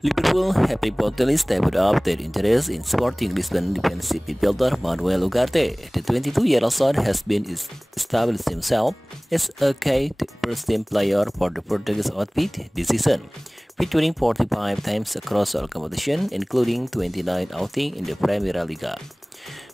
Liverpool have reportedly stepped up their interest in Sporting Lisbon defensive midfielder Manuel Ugarte. The 22-year-old son has been established himself as a key first-team player for the Portuguese outfit this season, featuring 45 times across all competition, including 29 outings in the Primeira Liga.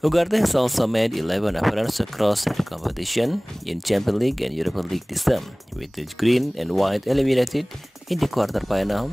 Ugarte has also made 11 appearances across the competition in Champions League and Europa League this term, with the green and white eliminated in the quarter-final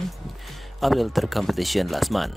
Abilter competition last month.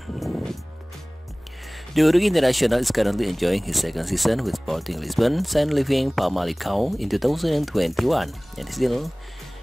The Uruguay international is currently enjoying his second season with Sporting Lisbon, since leaving Famalicão in 2021 and still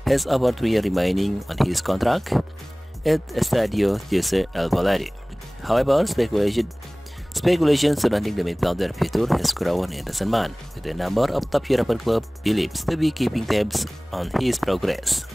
has over three years remaining on his contract at Estadio Jose Alvalade. However, speculation Speculation surrounding the midfielder future has grown in recent months, with a number of top European clubs believes to be keeping tabs on his progress.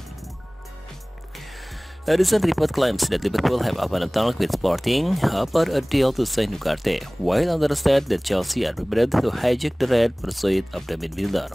A recent report claims that Liverpool have opened a talk with Sporting over a deal to sign Ugarte, while others that Chelsea are prepared to hijack the red pursuit of the midfielder.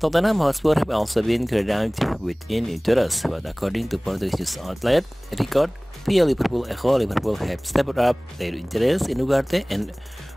Tottenham Hotspur have also been credited with in interest, but according to Portuguese outlet Record, via Liverpool Echo, Liverpool have stepped up their interest in Ugarte and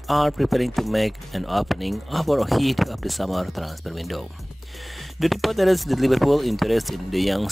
are preparing to make an opening over a heat of the summer transfer window. The report that the Liverpool interest in the young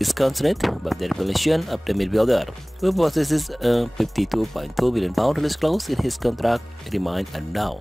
is concerned about the revelation of the midfielder, who possesses a 52.2 million pound release clause in his contract, remain unknown.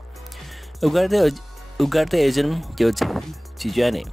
Ugarte, Ugarte agent George Chijane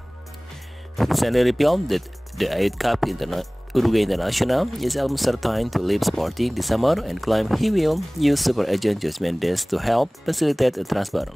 recently revealed that the 8 Cup interna Uruguay international is almost certain to leave Sporting this summer and claim he will use super agent Jose Mendes to help facilitate a transfer.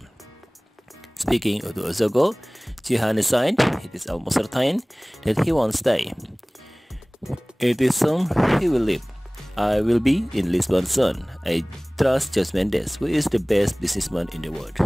Speaking of O Jogo, Chijane signed, it is almost certain that he won't stay. It is soon he will leave. I will be in Lisbon soon. I trust Jose Mendes, who is the best businessman in the world.